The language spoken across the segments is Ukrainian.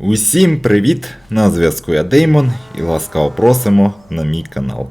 Усім привіт! На зв'язку я Деймон і ласкаво просимо на мій канал.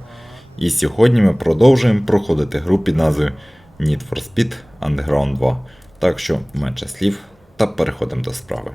І сьогодні ми продовжуємо проходити гру під назвою Need for Speed Underground 2. Так що менше слів та переходимо до справи.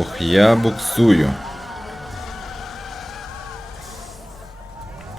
Ох, я буксую.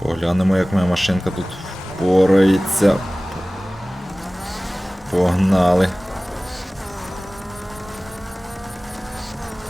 Поглянемо, як моя машинка тут впорається. Погнали.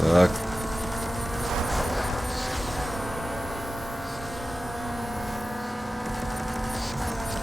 Так.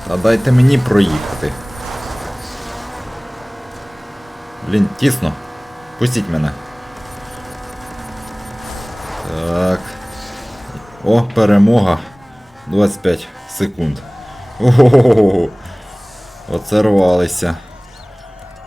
Та дайте мені проїхати. Блін, тісно. Пустіть мене. Так. О, перемога. 25 секунд. Ого. Оце рвалися.